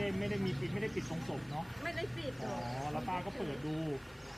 ได้ไม่ได้มีปิดไม่ได้ปิดตรงศพเนาะไม่ได้ปิดหรอ๋ออกแล้วป้าก็เปิดดู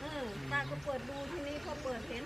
เออป้าก็เปิดดูทีนี้พอเปิดเห็น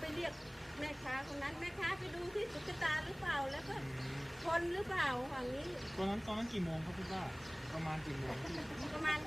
ไปเรียกแม่ค้าคนนั้นแม่ค้าไปดูที่ตุ๊กตาหรือเปล่าแล้วก็อืมคนหรือเปล่าฝั่งนี้ตอนนั้นตอนนั้นกี่โมงครับคุณป้าประมาณกี่โมงประมาณ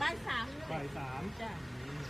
บ่ายสามบ่ายสามจ้ะอืม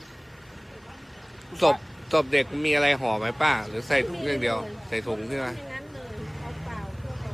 ศพศพเด็กมีอะไรห่อไหมป้า หรือใส่ถุงอย่างเดียว ใส่ถุงใช่ไหมอย่างนั้นเลยเอาเปล่าเพื่อเปล่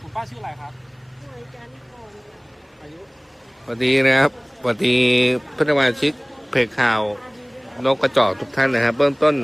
า คุณป้าชื่ออะไรครับหน่วยจันทร์ก่อนจ้ะอายุสวัสดีนะครับสวัสดีเพื่อนสมาชิกเพจข่าวนกกระจอกทุกท่านนะครับ เบื้องต้น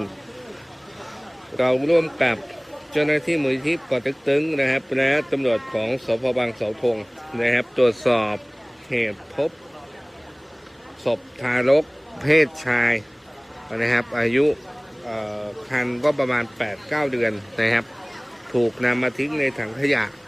เราร่วมกับเจ้าหน้าที่มูลที่ปอเต็กตึงนะครับ และตำรวจของสพบางเสาธงนะครับ ตรวจสอบเหตุพบศพทารกเพศชายนะครับ อายุเอ่อคันก็ประมาณ 8-9 เดือนนะครับ ถูกนำมาทิ้งในถังขยะเอ่อ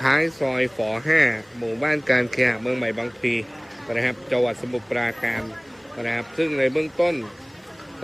ท้ายซอยฝอห้าหมู่บ้านการเคหะเมืองใหม่บางพลีนะครับจังหวัดสมุทรปราการนะครับ ซึ่งในเบื้องต้น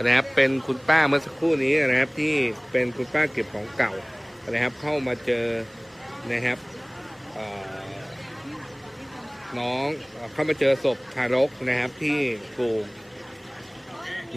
นะครับเป็นคุณป้าเมื่อสักครู่นี้นะครับที่เป็นคุณป้าเก็บของเก่านะครับเข้ามาเจอนะครับน้องเอ่อเข้ามาเจอศพทารกนะครับที่ถูก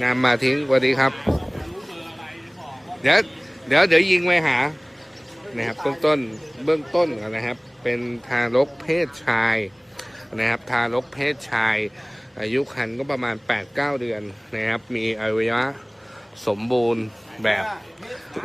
นำมาทิ้งสวัสดีครับ เดี๋ยวเดี๋ยวเดี๋ยวยิงไปหา นะครับเบื้องต้นเบื้องต้นนะครับ เป็นทารกเพศชายนะครับ ทารกเพศชาย อายุครรภ์ก็ประมาณ 8-9 เดือนนะครับ มีอวัยวะสมบูรณ์แบบ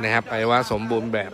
นะครับอวัยวะสมบูรณ์แบบ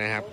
นะครับ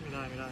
ไม่ได้ไม่ได้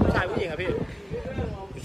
ผู้ชายผู้หญิงอะพี่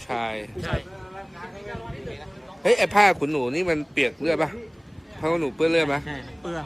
ชายใช่เฮ้ยไอผ้าขนหนูนี่มันเปียกเลือดปะผ้าขนหนูเปื้อนเลือดปะใช่เปื้อน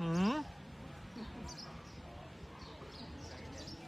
หืม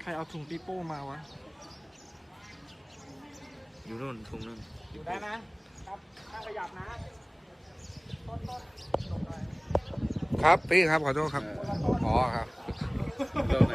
ใครเอาถุงปีโป้มาวะ อยู่นู่นทุ่งนั่นอยู่ได้นะครับห้ามขยับนะ ครับพี่ครับขอโทษครับอ๋อครับลงไหน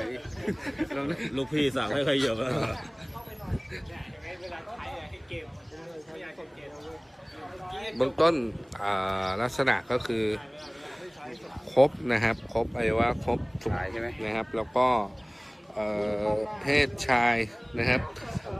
ลงลูกพี่สั่งให้ใครเหยียบอะเบื้องต้นอ่าลักษณะก็คือครบนะครับ ครบอวัยวะครบสุดสายใช่ไหมนะครับ แล้วก็เอ่อเพศชายนะครับ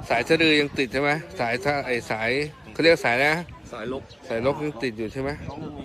สายสะดือยังติดใช่ไหมสายถ้าไอสายเขาเรียกสายนะ สายลกสายลกยังติดอยู่ใช่ไหมต้องมี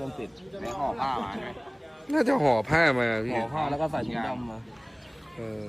ต้องติดในห่อผ้ามาใช่ไหมน่าจะห่อผ้ามาพี่ห่อผ้าแล้วก็ใส่ถุงดำมาเออ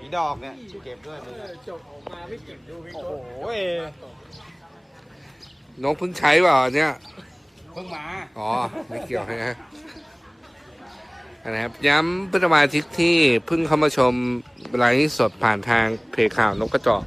มีดอกเนี่ยเก็บด้วยมึงโอ้โหน้องเพิ่งใช้เปล่าเนี่ยเพิ่งมาอ๋อไม่เกี่ยวนะนะครับย้ำเพื่อนสมาชิกที่เพิ่งเข้ามาชมไลฟ์สดผ่านทางเพจข่าวนกกระจอก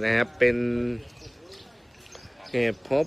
นะครับเป็น เหตุพบ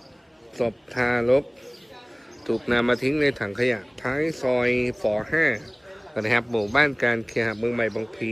ศพทารก ถูกนำมาทิ้งในถังขยะ ท้ายซอยฝอห้านะครับหมู่บ้านการเคหะเมืองใหม่บางพี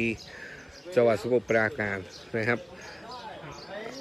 จังหวัดสมุทรปราการนะครับ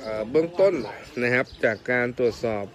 เอ่อเบื้องต้นนะครับจากการตรวจสอบ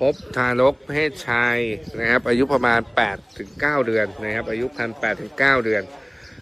พบทารกเพศชายนะครับ อายุประมาณ 8 ถึง 9 เดือนนะครับ อายุพัน8ถึง 9 เดือน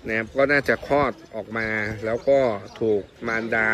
นะครับก็น่าจะคลอดออกมาแล้วก็ถูกมารดา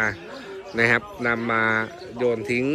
นะครับนำมาโยนทิ้ง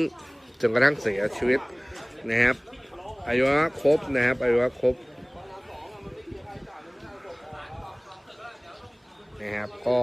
จนกระทั่งเสียชีวิตนะครับอายุครบนะครับอายุครบนะครับก็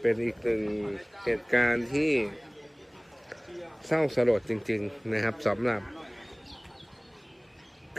เป็นอีกหนึ่งเหตุการณ์ที่เศร้าสลดจริง ๆ นะครับสำหรับ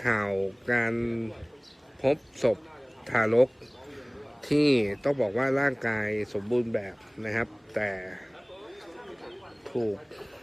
ข่าวการพบศพทารก ที่ต้องบอกว่าร่างกายสมบูรณ์แบบนะครับ แต่ถูก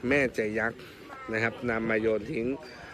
แม่ใจยักษ์นะครับนำมาโยนทิ้ง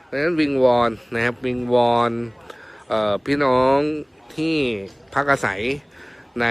เพราะฉะนั้นวิงวอนนะครับวิงวอนออพี่น้องที่พักอาศัยใน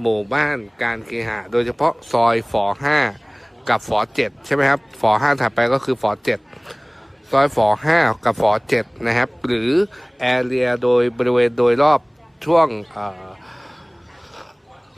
หมู่บ้านการเคหะ โดยเฉพาะซอยฝอห้ากับฝอเจ็ดใช่ไหมครับฝอห้าถัดไปก็คือฝอเจ็ดซอยฝอห้ากับฝอเจ็ดนะครับ หรือแอเรียโดยบริเวณโดยรอบช่วงเอ่อ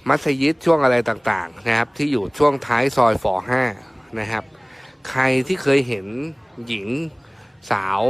มัสยิดช่วงอะไรต่างๆนะครับ ที่อยู่ช่วงท้ายซอยฝอห้านะครับ ใครที่เคยเห็นหญิงสาว